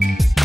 Bye.